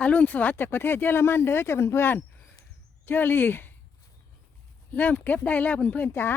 อารุณสวัสดิ์จากประเทศเยอรมันเด้อจ้ะเพื่อนๆเชอรี่ เริ่มเก็บได้แล้วเพื่อนๆจ้า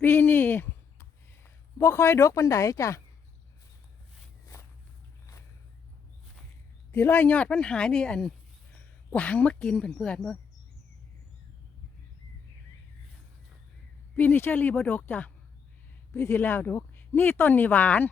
ปีนี้บ่ค่อยดกปันไดจ้ะที่ร้อยยอดมันหายนี่อันกวางมากินเพื่อนๆเบิ่งปีนี้เชอรี่บ่ดกจ้ะปีที่แล้วดก นี่ต้นนี่หวาน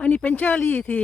อันนี้เป็นเชอรี่ที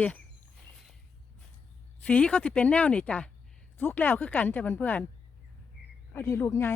สีเขาที่เป็นแนวนี่จ้ะทุกแล้วคือกันจ้ะเพื่อนๆอันนี้ลูกใหญ่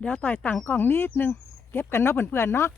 เดี๋ยวต่อยต่างกล่องนิดนึง เก็บกันเนาะเพื่อนๆเนาะ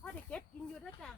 พอเด้เก็บกินอยู่นะจ้ะ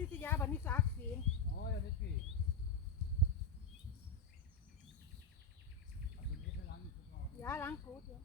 ป้าพิทยาบันิสาศีล Ja, ja, det är fint. Alltså, det är för långt att dra. ยาล้างกูดอยู่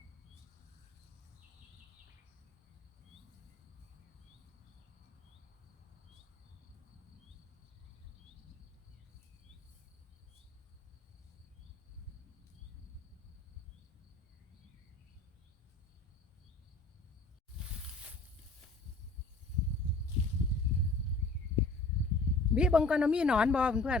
บีบังกอนมีหนอนบอเพื่อน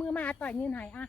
มือมาต่อยยืนหายอะ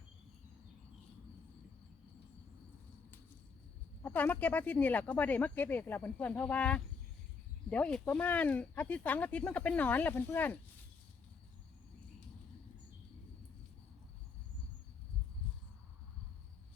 เอาตอนมาเก็บอาทิตย์นี่แหละก็บ่ได้มาเก็บเอกแล้วเพื่อนๆเพราะว่า เดี๋ยวอีกประมาณอาทิตย์สองอาทิตย์มันก็เป็นหนอนแหละเพื่อนๆ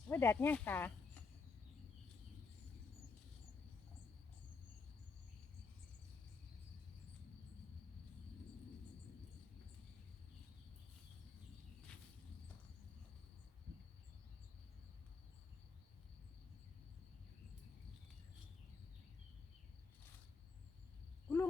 ว่าแดดแง่ตา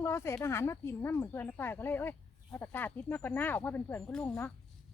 รอเศษอาหารมาทิมพ์น้ำเหมือนเพื่อนนะฝ่ายก็เลยเอ้ยเอาตะกร้าติดมาก่อนหน้าออกมาเป็นเพื่อนคุณลุงเนาะ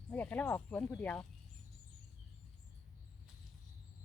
ไม่อยากให้เราออกสวนผู้เดียว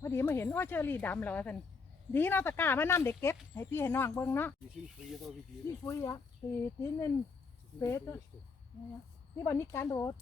พอดีมาเห็นโอ้เชอรี่ดำแล้วสันดีเนาะตะกร้ามานำเด็กเก็บ ให้พี่ให้น้องเบิ่งเนาะ Die sind früher da wie die. พี่ฟุยอะตีตีนน Die sind Später. die größte. ที่บันนี้การโดด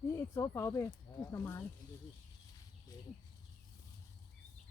ที่อิโซเฟาเบที่สมาน Und das ist äh,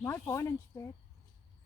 น้อยฟอนันสเปซ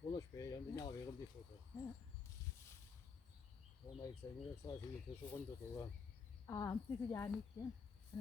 Voller später, und ja, während die Foto. Ja. Da haben wir jetzt eine extra, sie ist schon runter da. อ่าที่สยานิกเนี่ย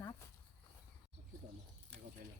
นับ Was ist da noch? Mirabella.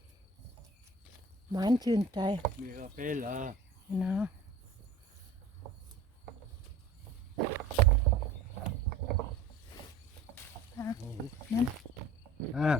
หวานชื่นใจ Mirabella. นะ Mhm. Ah,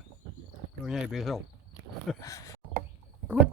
då är jag beså. กุด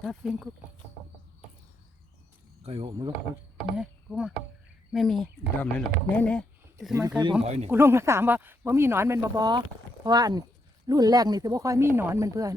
ทับฟิงกุด Kan jag åka med då? เนี่ยกูมา ไม่มี Dam den då. เนี่ยเนี่ยที่สมันเคยนี่ผมคือเลี้ยงไว้นี่กูลุงมาถามว่าว่ามีหนอนเป็นบอบอเพราะว่าอันรุ่นแรกนี่ถือว่าค่อยมีหนอนเป็นเพื่อน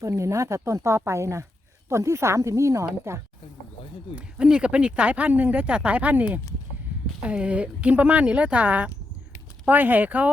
ต้นนี่นะถ้าต้นต่อไปนะต้นที่สามที่มีหนอนจ้ะ Kan du göra det du? อันนี้ก็เป็นอีกสายพันธุ์หนึ่งเด้อจ้ะสายพันธุ์นี่เอ่อกินประมาณนี้แล้วถ้าปล่อยให้เขา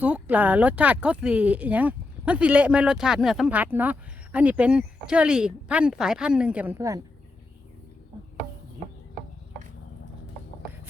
สุกล่ะรสชาติเขาสีอหยังมันสีเละไหมรสชาติเนื้อสัมผัสเนาะอันนี้เป็นเชอรี่อีกพันธุ์สายพันธุ์หนึ่งจ้ะเพื่อน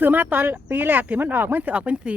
ซื้อมาตอนปีแรกที่มันออกมันจะออกเป็นสี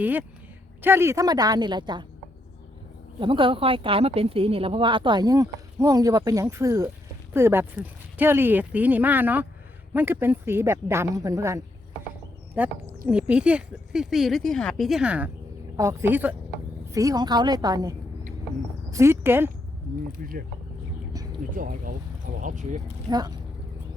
เชอรี่ธรรมดานี่แหละจ้ะแล้วมันก็ค่อยกลายมาเป็นสีนี่แหละเพราะว่าอาต่อยยังงงอยู่ว่าเป็นอย่างซื้อซื้อแบบเชอรี่สีนี่มาเนาะมันคือเป็นสีแบบดำเพื่อนๆแล้วนี่ปีที่ที่สี่หรือที่หาปีที่หาออกสีสีของเขาเลยตอนนี้ สีเกน Mm, bitte. Nicht so arg auf, aber hart schwer. เน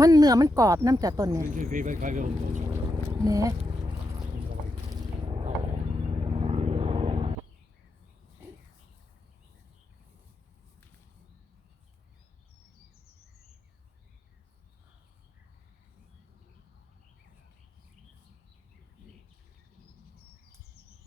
มันเนื้อมันกรอบน้ำจากต้นเนี่ นี่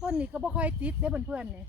ต้นนี้ก็บ่ค่อยติดได้เพื่อนๆเนี่ย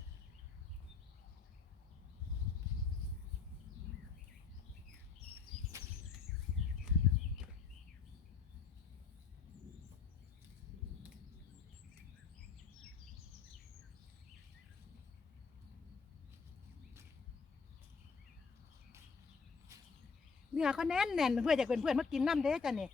เนื้อเขาแน่นแน่นเพื่อนอยากเป็นเพื่อนมากินน้ำเด้จ้ะนี่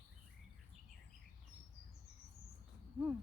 อืม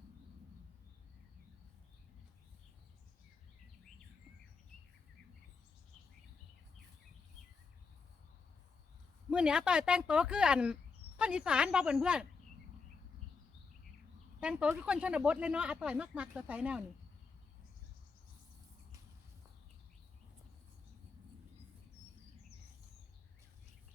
มื่อนี้อาต้อยแต่งตัวคืออันคนอีสานบ่เพื่อนเพื่อนๆแต่งตัวคือคนชนบทเลยเนาะอาต้อยมักๆตัวใสแนวนี้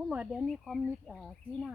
มื่อเมื่อเดี๋ยวนี้คอมมิตเอ่อที่หน้า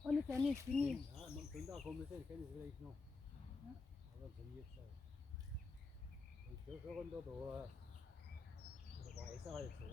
โอ้นี่แกนี่ที่นี่ Ja, man kunde ha kommit sen, kan du vielleicht noch. Aber von jetzt aus. Und so schon runter da. Da war es halt so.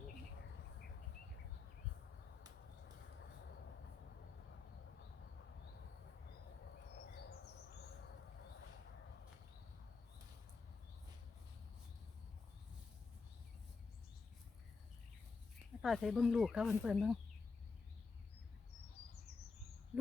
อาต้อยใส่เบิ่งลูกครับเพื่อนๆเบิ่ง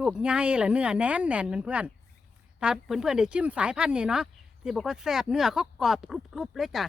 ลูกใหญ่เหรอเนื้อแน่นแน่นเพื่อนๆถ้าเพื่อนๆได้ชิมสายพันธุ์นี่เนาะที่บอกว่าแซ่บเนื้อเขากรอบกรุบๆเลยจ้ะ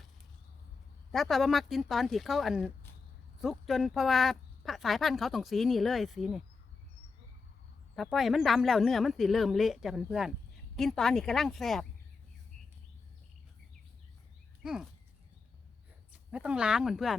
แล้วแต่ว่ามากินตอนที่เขาอันสุกจนเพราะว่าสายพันธุ์เขาต้องสีนี่เลยสีนี่ถ้าปล่อยมันดำแล้วเนื้อมันสีเริ่มเละจ้ะเพื่อนๆกินตอนนี้กำลังแซ่บไม่ต้องล้างเพื่อน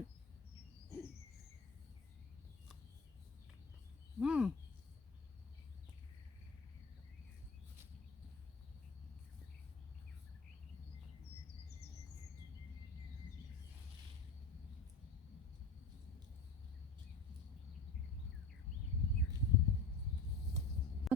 อืม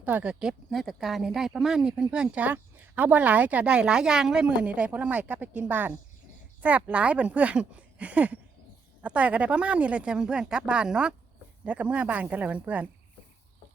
ต่อยก็เก็บในตะกร้ารนี่ได้ประมาณนี้เพื่อนๆจ้าเอาบ่หลายจะได้หลายอย่างเลยมือนี่ได้ผลไม้กลับไปกินบ้านแซ่บหลายเพื่อนๆเอาต่อยก็ได้ประมาณนี้เลยจ้ะเพื่อนๆกลับบ้านเนาะแล้วก็เมื่อบ้านกันเลยเพื่อนๆ